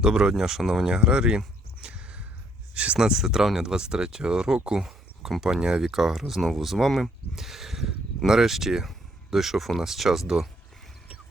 Доброго дня, шановні аграрії. 16 травня 2023 року компанія Вікагро знову з вами. Нарешті дійшов у нас час до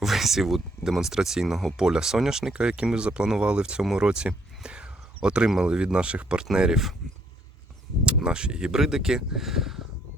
висіву демонстраційного поля соняшника, який ми запланували в цьому році. Отримали від наших партнерів наші гібридики.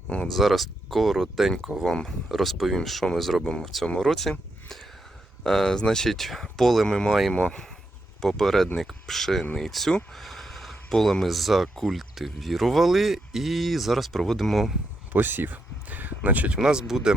От зараз коротенько вам розповім, що ми зробимо в цьому році. Е, значить, поле ми маємо попередник пшеницю. Поле ми закультивірували і зараз проводимо посів. Значить, у нас буде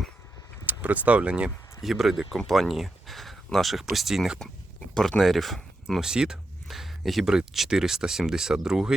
представлені гібриди компанії наших постійних партнерів Носід, гібрид 472,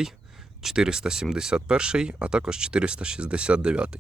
471, а також 469.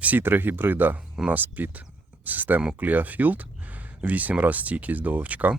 Всі три гібрида у нас під систему Clearfield, 8 раз стійкість до вовчка.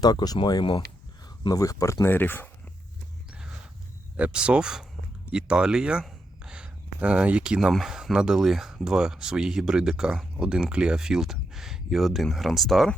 Також маємо нових партнерів Epsov, Італія, е, які нам надали два свої гібридика: один Clearfield і один Star.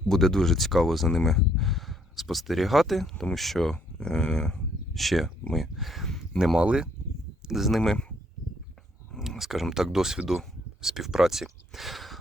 Буде дуже цікаво за ними спостерігати, тому що е, ще ми не мали з ними, скажімо так, досвіду співпраці.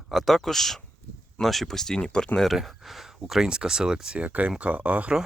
А також наші постійні партнери, українська селекція КМК Агро.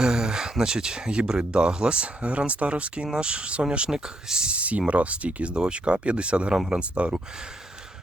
Е, значить, гібрид Даглас гранстаровський наш соняшник. 7 раз стійкість до очка, 50 грам гранстару.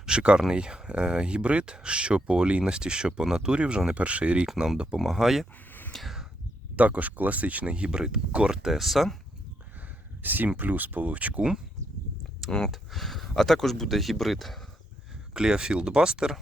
Шикарний е, гібрид, що по олійності, що по натурі, вже не перший рік нам допомагає. Також класичний гібрид Кортеса. 7 плюс по вовчку. От. А також буде гібрид Clearfield Buster.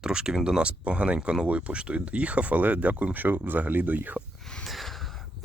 Трошки він до нас поганенько новою поштою доїхав, але дякуємо, що взагалі доїхав.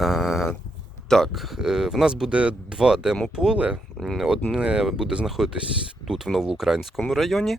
Е, так, е, в нас буде два демополе. Одне буде знаходитись тут, в Новоукраїнському районі,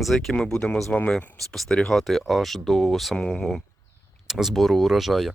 за яким ми будемо з вами спостерігати аж до самого збору урожая.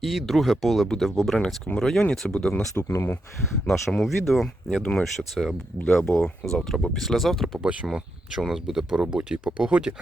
І друге поле буде в Бобриницькому районі. Це буде в наступному нашому відео. Я думаю, що це буде або завтра, або післязавтра. Побачимо, що у нас буде по роботі і по погоді.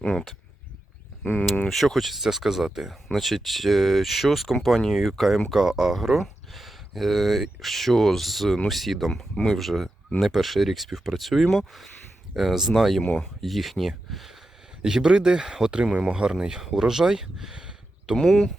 От. Що хочеться сказати? Значить, е, що з компанією КМК Агро, е, що з Нусідом, ми вже не перший рік співпрацюємо, е, знаємо їхні гібриди, отримуємо гарний урожай. Тому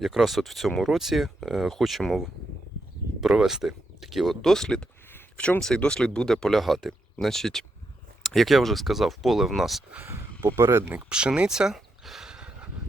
якраз от в цьому році е, хочемо провести такий от дослід. В чому цей дослід буде полягати? Значить, як я вже сказав, поле в нас попередник пшениця.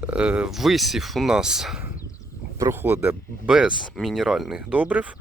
Е, Висів у нас проходить без мінеральних добрив.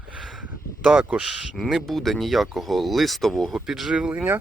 Також не буде ніякого листового підживлення.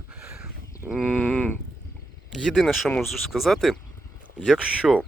Єдине, що можу сказати, якщо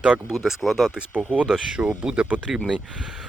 так буде складатись погода, що буде потрібний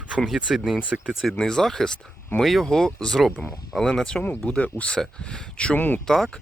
фунгіцидний інсектицидний захист, ми його зробимо. Але на цьому буде усе. Чому так?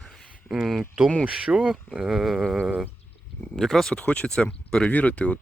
Тому що е, якраз от хочеться перевірити, от,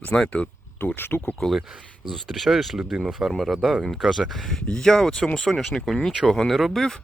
знаєте, от ту от штуку, коли зустрічаєш людину, фермера, да, він каже: Я у цьому соняшнику нічого не робив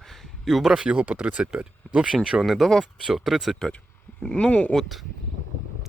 і убрав його по 35. Взагалі нічого не давав, все, 35. Ну, от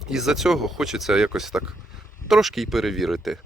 із-за цього хочеться якось так трошки і перевірити.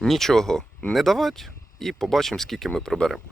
Нічого не давати і побачимо, скільки ми проберемо.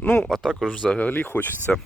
Ну, а також взагалі хочеться,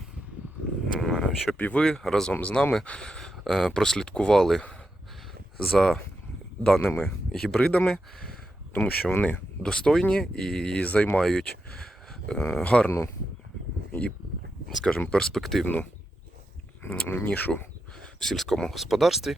щоб і ви разом з нами е, прослідкували за даними гібридами, тому що вони достойні і займають е, гарну і, скажімо, перспективну нішу в сільському господарстві.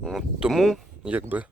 От, тому, якби,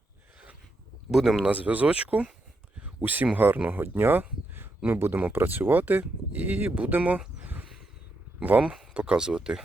будемо на зв'язочку. Усім гарного дня. Ми будемо працювати і будемо вам показувати,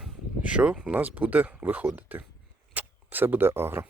що в нас буде виходити. Все буде агро.